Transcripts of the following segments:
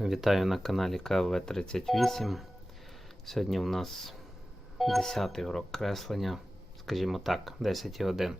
Вітаю на каналі КВ38. Сьогодні у нас 10 урок креслення, скажімо так, 10,1.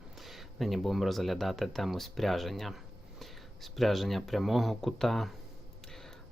Нині будемо розглядати тему спряження. Спряження прямого кута,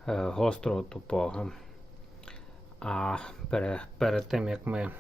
е, гострого тупого. А пере- перед тим як ми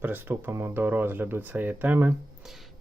приступимо до розгляду цієї теми,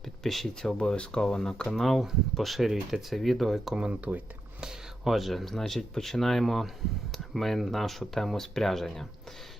підпишіться обов'язково на канал, поширюйте це відео і коментуйте. Отже, значить, починаємо ми нашу тему спряження.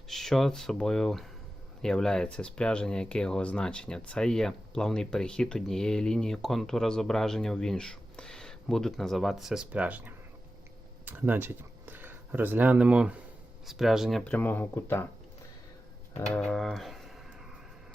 Що собою являється спряження, яке його значення? Це є плавний перехід однієї лінії контура зображення в іншу. Будуть називатися спряження. Значить, розглянемо спряження прямого кута. Е,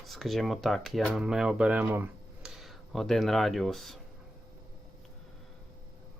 скажімо так, я, ми оберемо один радіус.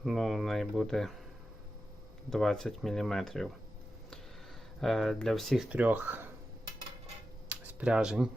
Ну, най буде 20 мм. Е, Для всіх трьох спряжень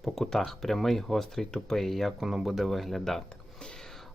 по кутах прямий, гострий, тупий, як воно буде виглядати.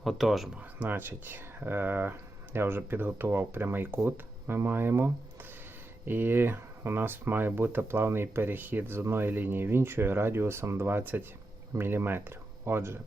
Отож, значить, е, я вже підготував прямий кут, ми маємо. І у нас має бути плавний перехід з одної лінії в іншу радіусом 20 мм. Отже,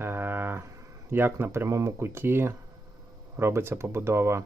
е, як на прямому куті робиться побудова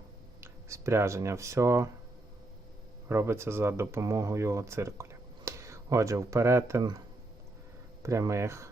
спряження. Все робиться за допомогою циркуля. Отже, в перетин прямих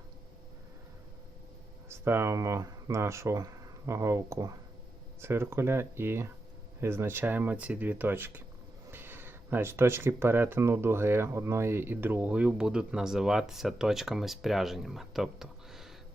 ставимо нашу голку циркуля і відзначаємо ці дві точки. Значить, Точки перетину дуги одної і другої будуть називатися точками спряженнями. Тобто,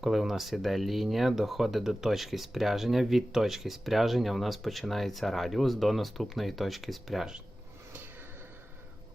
коли у нас іде лінія, доходить до точки спряження, від точки спряження у нас починається радіус до наступної точки спряження.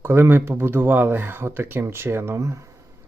Коли ми побудували отаким чином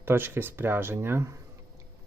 точки спряження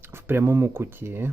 в прямому куті,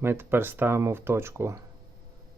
ми тепер ставимо в точку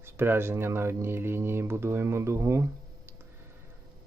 спряження на одній лінії, будуємо дугу.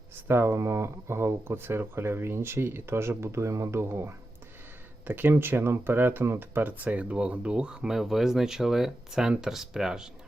Ставимо голку циркуля в іншій і теж будуємо дугу. Таким чином, перетину тепер цих двох дуг ми визначили центр спряження.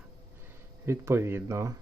Відповідно,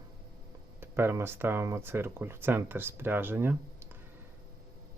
тепер ми ставимо циркуль в центр спряження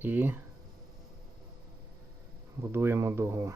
і будуємо дугу.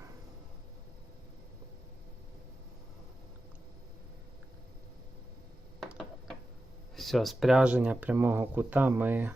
Все, спряження прямого кута ми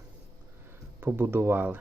побудували.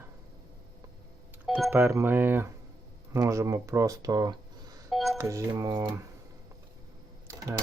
Тепер ми можемо просто, скажімо, е,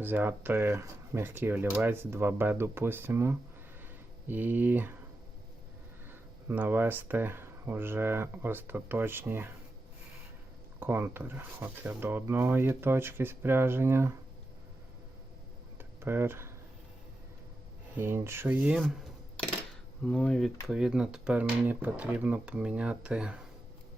взяти м'який олівець 2B, допустимо, і навести вже остаточні контури. От я до одного є точки спряження. Тепер іншої. Ну і відповідно тепер мені потрібно поміняти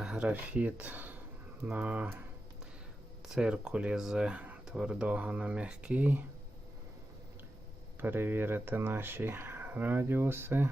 графіт на циркулі з твердого на м'який. Перевірити наші радіуси.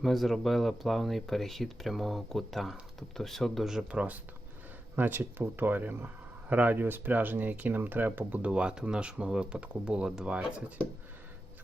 Ми зробили плавний перехід прямого кута. Тобто все дуже просто. Значить, повторюємо. Радіус спряження, який нам треба побудувати, в нашому випадку було 20.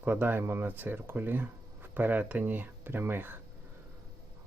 Складаємо на циркулі в перетині прямих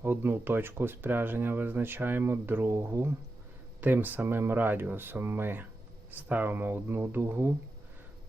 одну точку спряження визначаємо, другу. Тим самим радіусом ми ставимо одну дугу,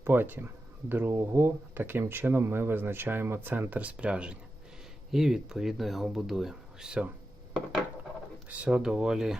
потім другу. Таким чином ми визначаємо центр спряження. І відповідно його будуємо. Все. Все доволі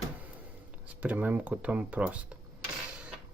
з прямим кутом просто.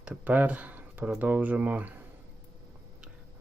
Тепер продовжимо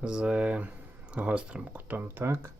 з гострим кутом. Так?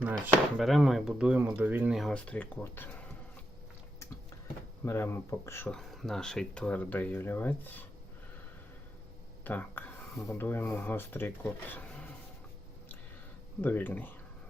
Значить, беремо і будуємо довільний гострий кут. Беремо поки що наш твердий олівець. Так, будуємо гострий кут. Довільний.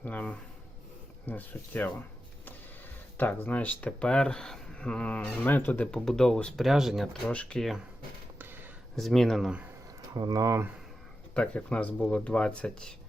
Нам не суттєво. Так, значить, тепер методи побудови спряження трошки змінено. Воно, так як в нас було 20, е,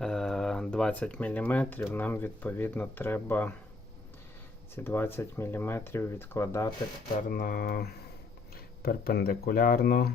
20 мм, нам відповідно треба ці 20 мм відкладати тепер на перпендикулярно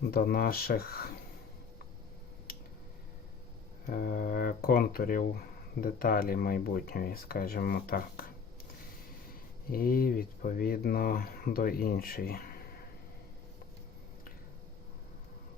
до наших е, контурів деталі майбутньої, скажімо так. І відповідно до іншої.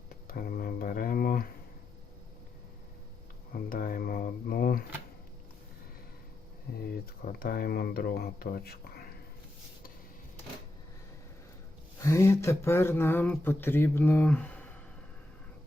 Тепер ми беремо, вкладаємо одну і відкладаємо другу точку. І тепер нам потрібно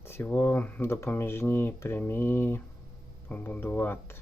ці о допоміжні прямі побудувати.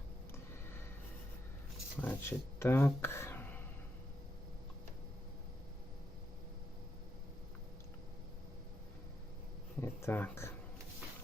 Значить так. І так.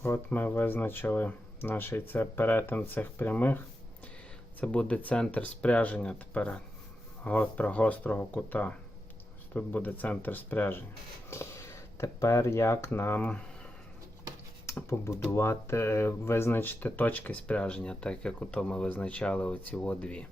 От ми визначили наш це перетин цих прямих. Це буде центр спряження тепер про гострого кута. Ось Тут буде центр спряження. Тепер як нам побудувати, е, визначити точки спряження, так як ото ми визначали оці дві.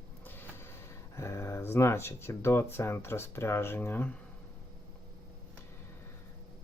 Е, значить, до центру спряження.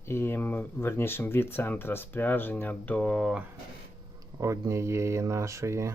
І ми, верніше, від центра спряження до однієї нашої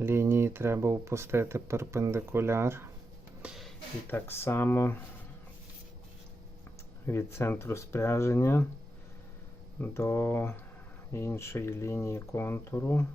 лінії треба опустити перпендикуляр. І так само від центру спряження до іншої лінії контуру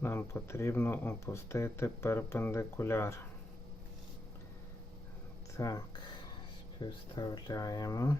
нам потрібно опустити перпендикуляр. Так, співставляємо.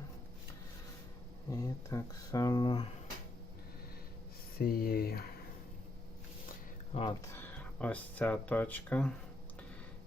І так само цією. От, ось ця точка.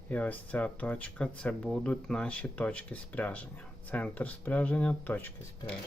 І ось ця точка це будуть наші точки спряження. Центр спряження, точки спряження.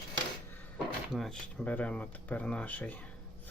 Значить, беремо тепер наш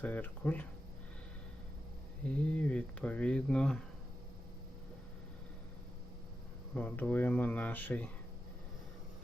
циркуль і відповідно будуємо наш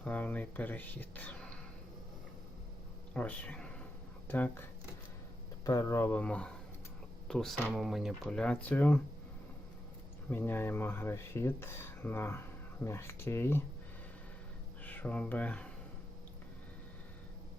плавний перехід. Ось він. Так. Тепер робимо ту саму маніпуляцію. Міняємо графіт на м'який, щоб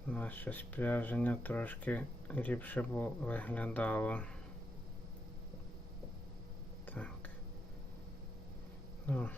наше спряження трошки ліпше бу- виглядало. Так. Ну.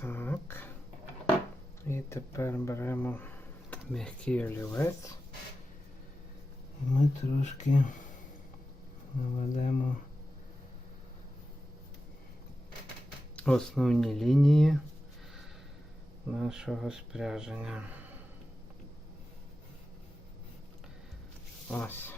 Так. І тепер беремо м'який олівець. І ми трошки наведемо основні лінії нашого спряження. Ось.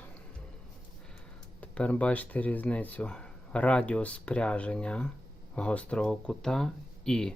Тепер бачите різницю. Радіус спряження гострого кута і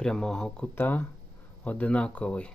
прямого кута одинаковий.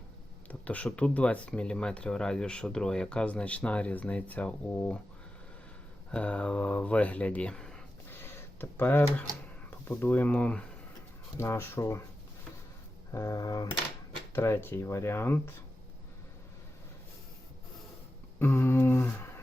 Тобто, що тут 20 мм радіус, що друге, яка значна різниця у е, вигляді. Тепер побудуємо нашу е, третій варіант.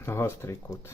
Гострий кут.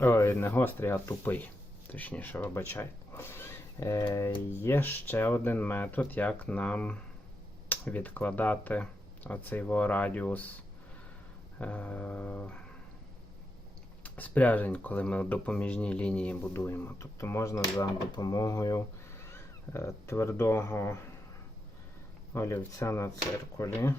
Ой, не гострий, а тупий. Точніше, вибачай. Е, є ще один метод, як нам відкладати оцей радіус е, спряжень, коли ми допоміжні лінії будуємо. Тобто можна за допомогою е, твердого олівця на циркулі.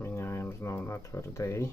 Міняємо знову на твердий.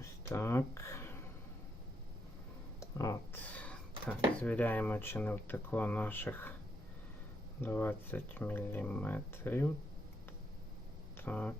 Ось так. От. Так, звіряємо, чи не втекло наших 20 мм. Так.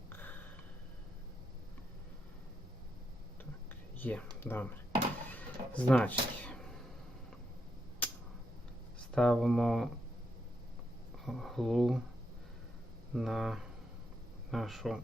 Так, є, добре. Значить, ставимо глу на нашу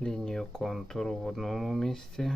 лінію контуру в одному місці,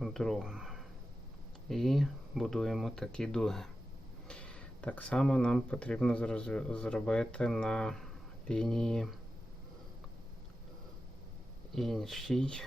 в другому. І будуємо такі дуги. Так само нам потрібно зробити на лінії іншій,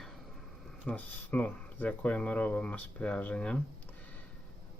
ну, з якої ми робимо спряження.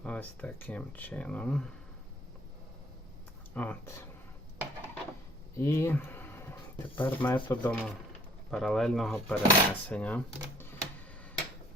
Ось таким чином. От. І тепер методом паралельного перенесення.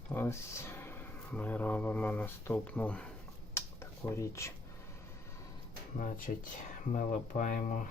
Ось ми робимо наступну таку річ. Значить, ми лапаємо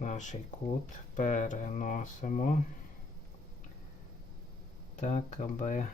наш кут, переносимо так, аби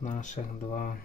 наших два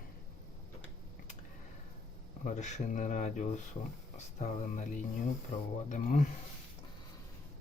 вершини радіусу стали на лінію, проводимо.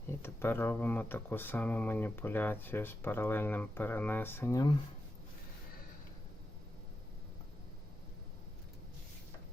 І тепер робимо таку саму маніпуляцію з паралельним перенесенням.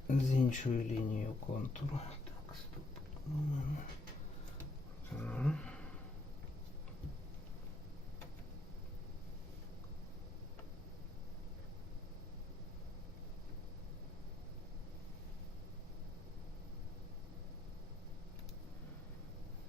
З іншою лінією контуру. Так, стоп. М. Так.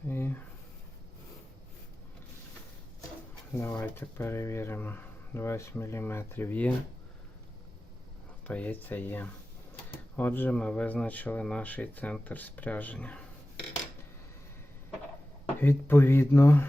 І давайте перевіримо. 20 мм є. Здається, є. Отже, ми визначили наш центр спряження. Відповідно,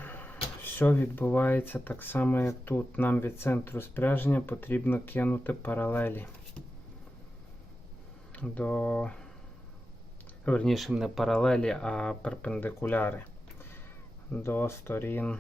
все відбувається так само, як тут. Нам від центру спряження потрібно кинути паралелі до. Верніше, не паралелі, а перпендикуляри до сторін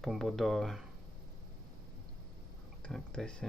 побудови. Так, десь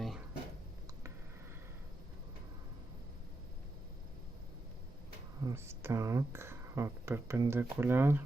Ось так. От перпендикуляр.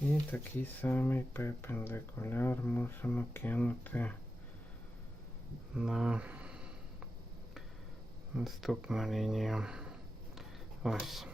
І такий самий перпендикуляр мусимо кинути на наступну лінію. Ось.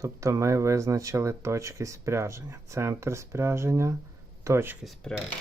Тобто ми визначили точки спряження. Центр спряження, точки спряження.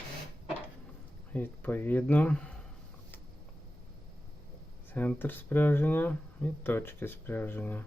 Відповідно, центр спряження і точки спряження.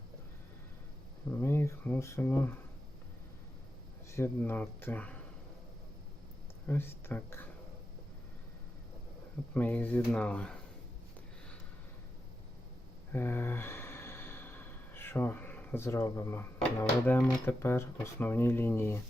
Ми їх мусимо з'єднати. Ось так. От ми їх з'єднали. Е, Що зробимо? Наведемо тепер основні лінії.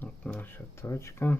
От наша точка.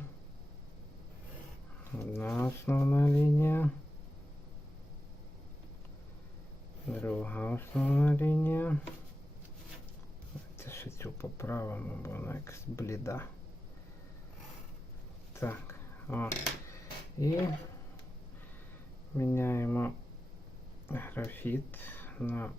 Одна основна лінія. Друга основна лінія. Це ще цю поправимо, бо вона якась бліда. Так, о. І міняємо графіт на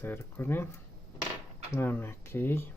циркулі на м'який.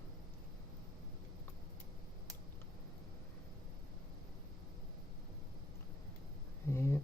І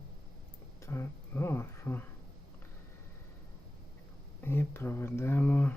так, ну а що? І проведемо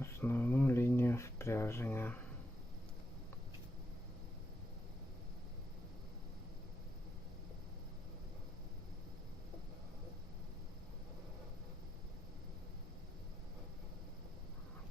основну лінію спряження.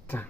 Так.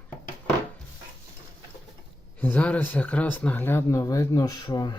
І зараз якраз наглядно видно, що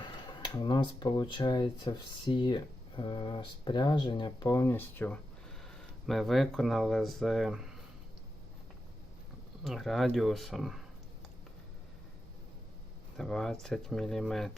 у нас виходить всі е, спряження повністю ми виконали з радіусом 20 мм.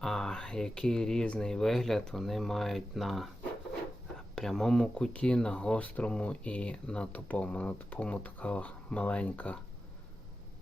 А який різний вигляд вони мають на прямому куті, на гострому і на тупому. На тупому така маленька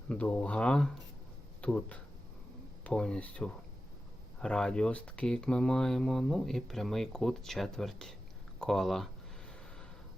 дуга. Тут повністю радіус такий, як ми маємо. Ну і прямий кут четверть кола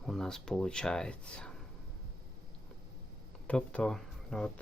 у нас виходить. Тобто, от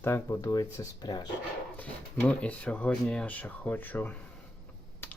так будується спряження. Ну і сьогодні я ще хочу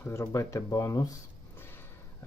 зробити бонус.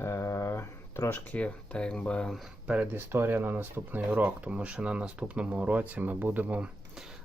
Е, трошки так якби передісторія на наступний урок, тому що на наступному уроці ми будемо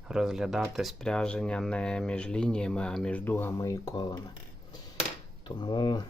розглядати спряження не між лініями, а між дугами і колами. Тому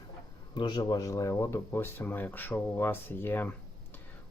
дуже важливо, допустимо, якщо у вас є.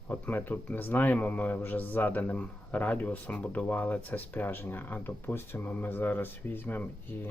От ми тут не знаємо, ми вже з заданим радіусом будували це спряження. А допустимо, ми зараз візьмемо і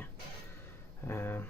е,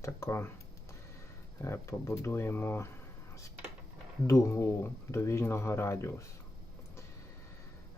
тако е, побудуємо дугу довільного радіусу.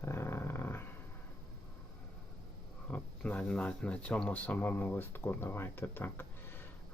Е, от на, на, на цьому самому листку давайте так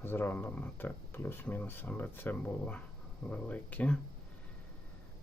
зробимо. Так, плюс-мінус, аби це було велике.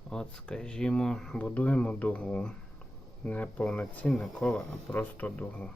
От, скажімо, будуємо дугу. Не повноцінне коло, а просто дугу.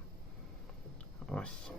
Ось.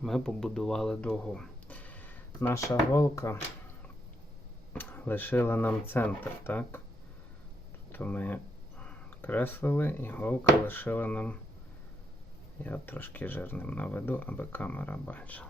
Ми побудували дугу. Наша голка лишила нам центр, так? Тобто ми креслили і голка лишила нам. Я трошки жирним наведу, аби камера бачила.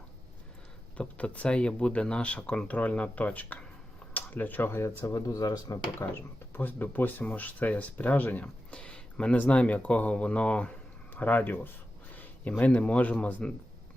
Тобто це є буде наша контрольна точка. Для чого я це веду, зараз ми покажемо. Допу- Допустимо, що це є спряження. Ми не знаємо, якого воно радіусу. І ми не можемо,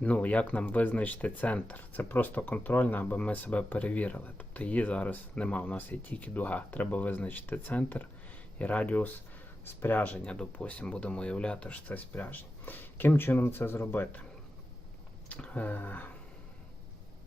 ну, як нам визначити центр. Це просто контрольна, аби ми себе перевірили. Тобто її зараз нема. У нас є тільки дуга. Треба визначити центр і радіус спряження, допустимо, будемо уявляти, що це спряження. Яким чином це зробити?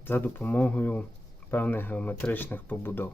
За допомогою певних геометричних побудов.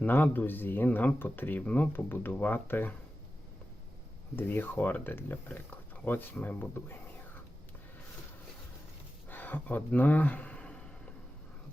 На дузі нам потрібно побудувати дві хорди для прикладу. Ось ми будуємо їх. Одна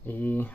і,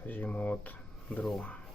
скажімо, от друга.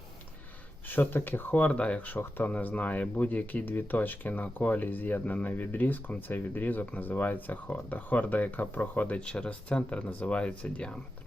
Що таке хорда, якщо хто не знає, будь-які дві точки на колі з'єднані відрізком, цей відрізок називається хорда. Хорда, яка проходить через центр, називається діаметр.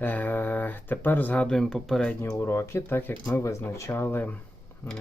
Е, тепер згадуємо попередні уроки, так як ми визначали,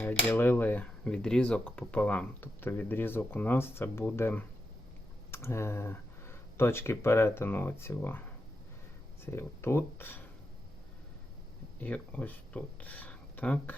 е, ділили відрізок пополам. Тобто відрізок у нас це буде е, точки перетину оцього. Це отут і ось тут. Так.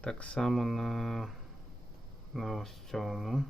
Так само на, на ось цьому.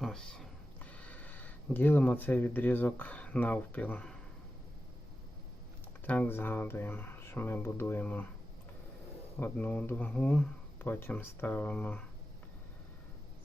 Ось. Ділимо цей відрізок навпіл. Так, згадуємо, що ми будуємо одну дугу, потім ставимо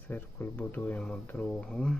циркуль, будуємо другу.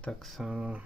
Так само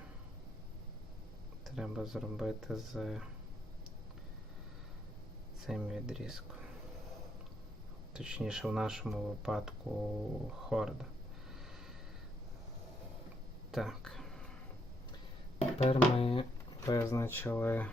треба зробити з цим відрізком. Точніше, в нашому випадку хорда. Так. Тепер ми визначили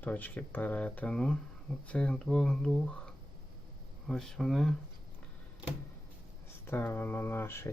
точки перетину у цих двох дуг. Ось вони. Ставимо наш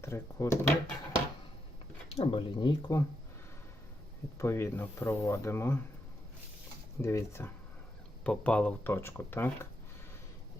трикутник або лінійку. Відповідно, проводимо. Дивіться, попало в точку, так?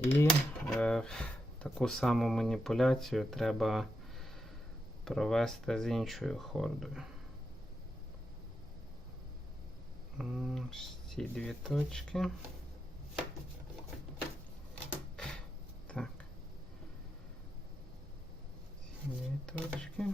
І е, таку саму маніпуляцію треба провести з іншою хордою. Ці дві точки. Так. Ці дві точки.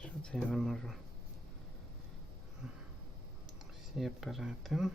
Що це я не можу? Є перетин.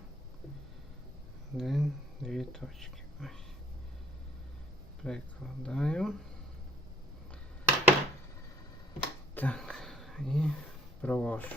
Один, дві точки. Ось. Прикладаю. Так, і провожу.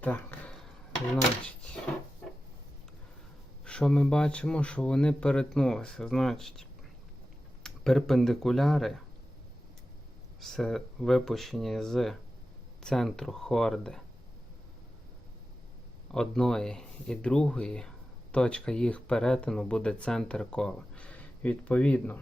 Так, значить, що ми бачимо, що вони перетнулися. Значить, перпендикуляри все випущені з центру хорди одної і другої, точка їх перетину буде центр кола. Відповідно,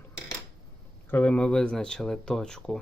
коли ми визначили точку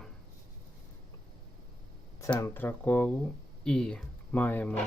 центра колу і маємо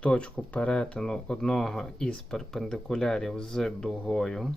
точку перетину одного із перпендикулярів з дугою,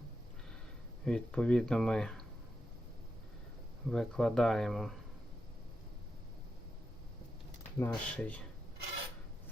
відповідно, ми викладаємо наш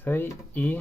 цей і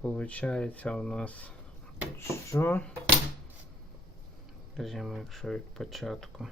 Получається у нас що? Скажімо, якщо від початку.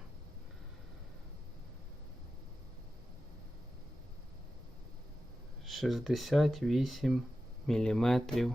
Шістдесят вісім міліметрів.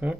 Так.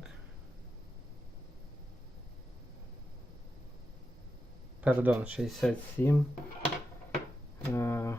Пардон, 67. Е,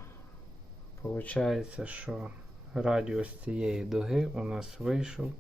Получається, що радіус цієї дуги у нас вийшов.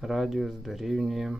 Радіус дорівнює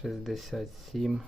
67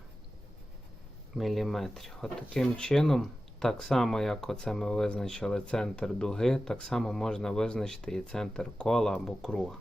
мм. От таким чином, так само, як оце ми визначили центр дуги, так само можна визначити і центр кола або круга.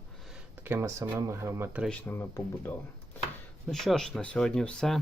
Такими самими геометричними побудовами. Ну що ж, на сьогодні все.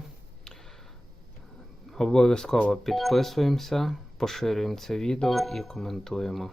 Обов'язково підписуємося, поширюємо це відео і коментуємо.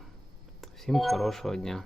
Всім хорошого дня!